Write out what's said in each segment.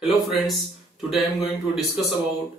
Hello friends, today I am going to discuss about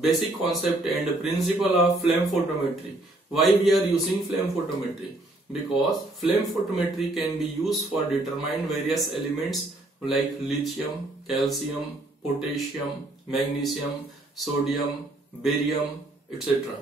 basic concept and principle of flame photometry. Why we are using flame photometry? Because flame photometry can be used for determine various elements like lithium, calcium, potassium, magnesium, sodium, barium, etc.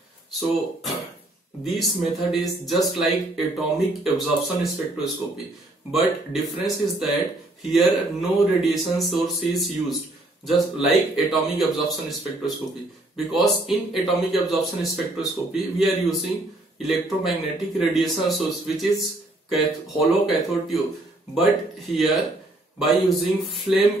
So this method is just like atomic absorption spectroscopy but difference is that here no radiation source is used. Just like atomic absorption spectroscopy. Because in atomic absorption spectroscopy we are using electromagnetic radiation source which is cath hollow cathode tube. But here by using flame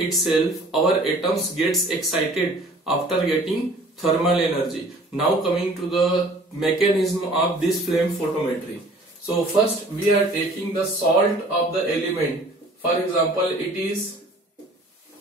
itself our atoms gets excited after getting thermal energy. Now coming to the mechanism of this flame photometry so first we are taking the salt of the element. For example, it is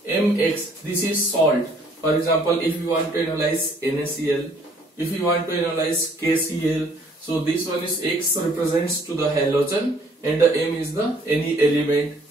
mx. This is salt. For example, if you want to analyze NaCl, if you want to analyze KCl, so this one is X represents to the halogen and the M is the any element.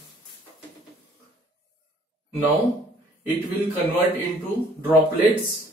Now it will convert into droplets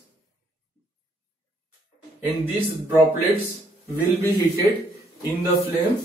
and these droplets will be heated in the flame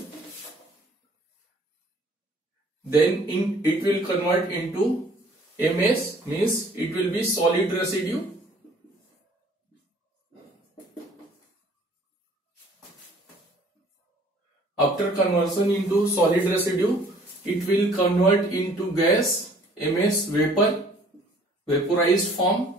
then in it will convert into ms means it will be solid residue. After conversion into solid residue it will convert into gas ms vapor vaporized form.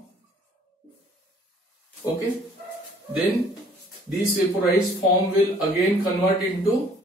Okay? Then this vaporized form will again convert into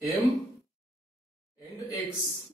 M and X.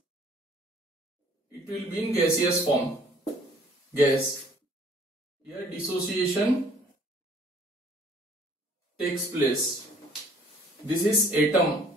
It will be in gaseous form. Gas. Here dissociation takes place. This is atom.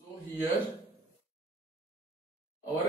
So here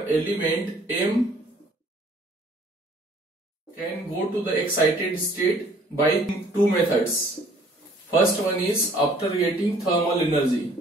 element M can go to the excited state by two methods. First one is after getting thermal energy.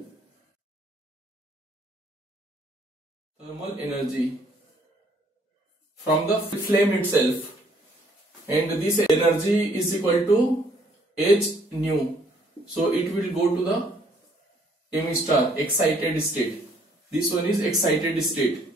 Thermal energy from the flame itself and this energy is equal to h nu so it will go to the m star excited state this one is excited state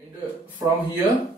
and uh, from here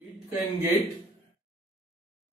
it can get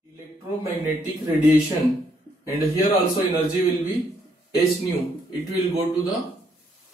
electromagnetic radiation. And here also energy will be h nu. It will go to the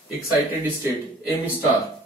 excited state m star.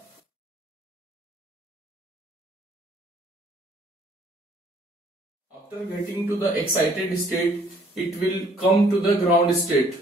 After getting to the excited state it will come to the ground state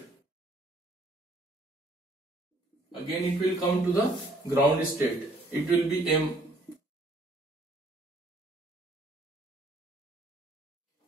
again it will come to the ground state. It will be m.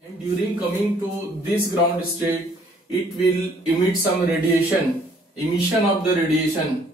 And during coming to this ground state it will emit some radiation emission of the radiation.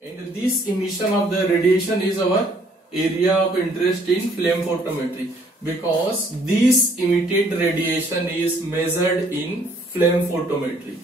And this emission of the radiation is our area of interest in flame photometry. Because this emitted radiation is measured in flame photometry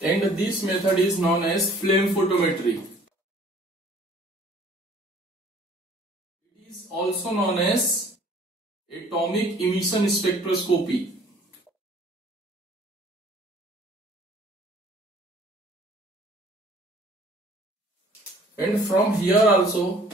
and this method is known as flame photometry. It is also known as atomic emission spectroscopy. And from here also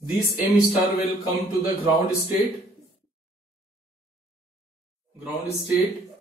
this M star will come to the ground state ground state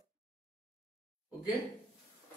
okay?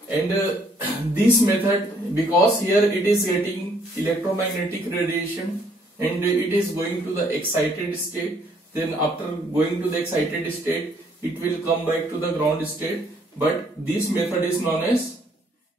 And uh, this method because here it is getting electromagnetic radiation and it is going to the excited state then after going to the excited state it will come back to the ground state. But this method is known as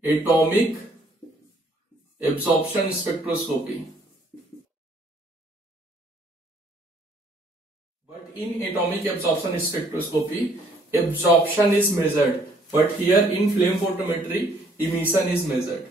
atomic absorption spectroscopy. But in atomic absorption spectroscopy absorption is measured but here in flame photometry emission is measured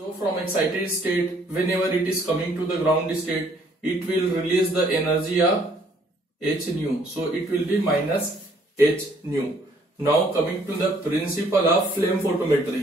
So from excited state, whenever it is coming to the ground state, it will release the energy of h nu. So it will be minus h nu. Now coming to the principle of flame photometry.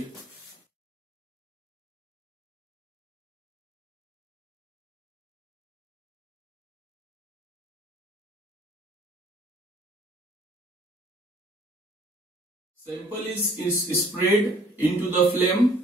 Sample is, is sprayed into the flame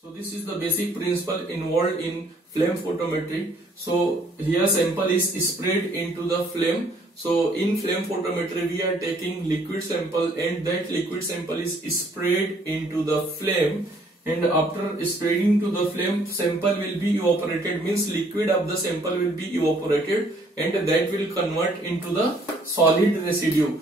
So this is the basic principle involved in flame photometry. So here sample is sprayed into the flame. So in flame photometry we are taking liquid sample and that liquid sample is sprayed into the flame and after spreading to the flame sample will be evaporated means liquid of the sample will be evaporated and that will convert into the solid residue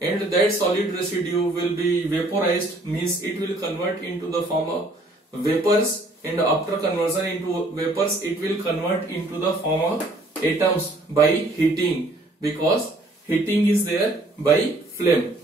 and that solid residue will be vaporized means it will convert into the form of vapors and after conversion into vapors it will convert into the form of atoms by heating because heating is there by flame.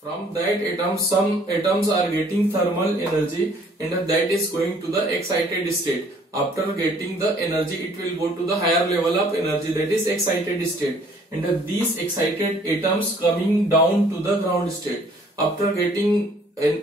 From that atom some atoms are getting thermal energy and that is going to the excited state. After getting the energy it will go to the higher level of energy that is excited state. And these excited atoms coming down to the ground state after getting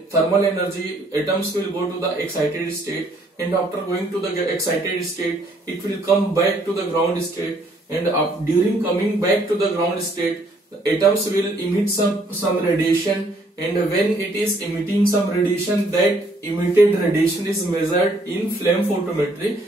thermal energy atoms will go to the excited state. And after going to the excited state it will come back to the ground state. And up, during coming back to the ground state the atoms will emit some some radiation. And when it is emitting some radiation that emitted radiation is measured in flame photometry.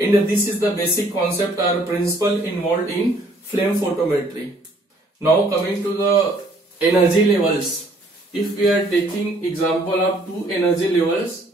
And this is the basic concept or principle involved in flame photometry. Now coming to the energy levels if we are taking example of two energy levels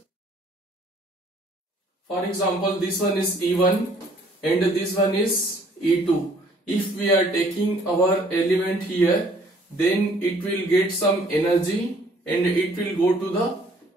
for example this one is E1 and this one is E2 if we are taking our element here then it will get some energy and it will go to the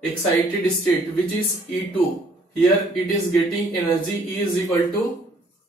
excited state which is E2 here it is getting energy E is equal to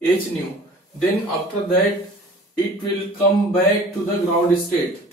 h nu. Then after that it will come back to the ground state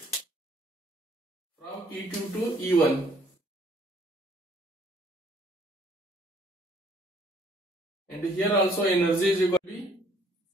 E2 to E1. And here also energy is equal to be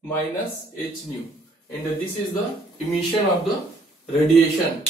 minus h nu. And this is the emission of the radiation.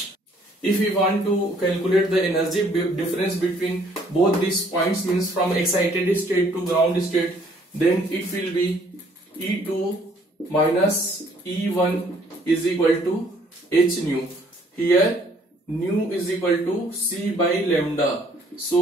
If we want to calculate the energy difference between both these points means from excited state to ground state then it will be E2 minus E1 is equal to h nu. Here nu is equal to c by lambda. So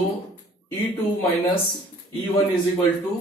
E2 minus E1 is equal to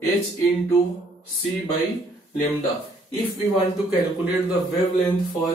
h into c by lambda. If we want to calculate the wavelength for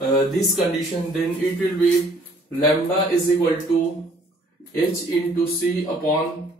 uh, this condition then it will be lambda is equal to h into c upon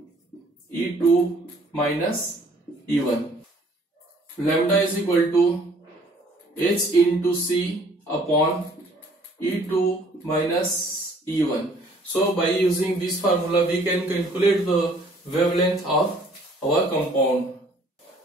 E2 minus E1. Lambda is equal to h into c upon E2 minus E1. So by using this formula we can calculate the wavelength of our compound.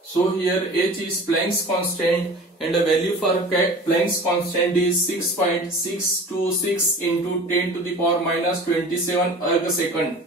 So here H is Planck's constant and the value for Planck's constant is 6.626 into 10 to the power minus 27 erg second.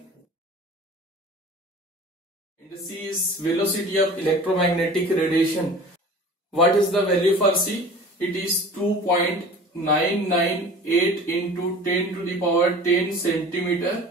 And C is velocity of electromagnetic radiation. What is the value for C? It is 2. 998 into 10 to the power 10 centimeter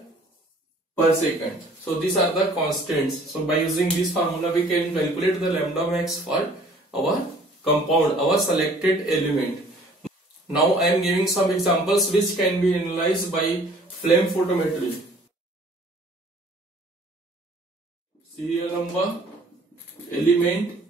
per second. So these are the constants. So by using this formula we can calculate the lambda max for our compound, our selected element. Now I am giving some examples which can be analyzed by flame photometry. Serial number, element,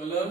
color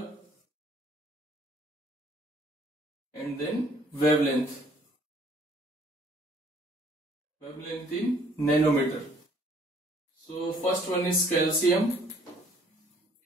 and then wavelength. Wavelength in nanometer. So first one is calcium.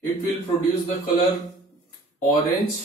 It will produce the color orange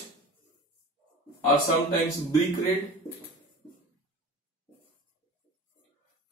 or sometimes brick red.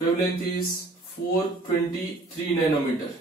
Wavelength is 423 nanometer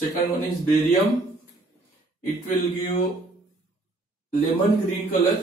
second one is barium. It will give lemon green color.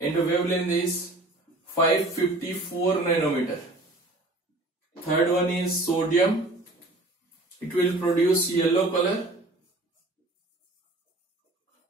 And the wavelength is 554 nanometer. Third one is sodium. It will produce yellow color.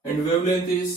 And wavelength is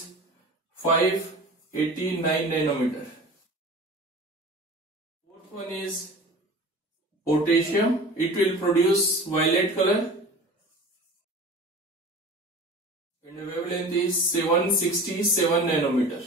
589 nanometer. Fourth one is potassium. It will produce violet color. And the wavelength is 767 nanometer.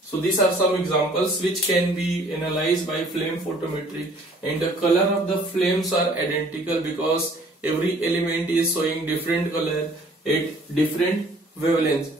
So these are some examples which can be analyzed by flame photometry. And the color of the flames are identical because every element is showing different color at different wavelengths.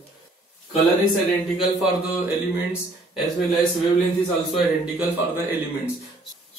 Color is identical for the elements as well as wavelength is also identical for the elements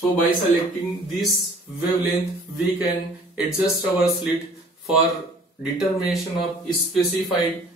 so by selecting this wavelength, we can adjust our slit for determination of specified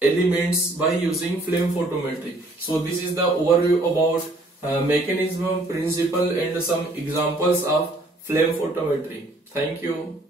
elements by using flame photometry. So this is the overview about uh, mechanism, principle and some examples of flame photometry. Thank you.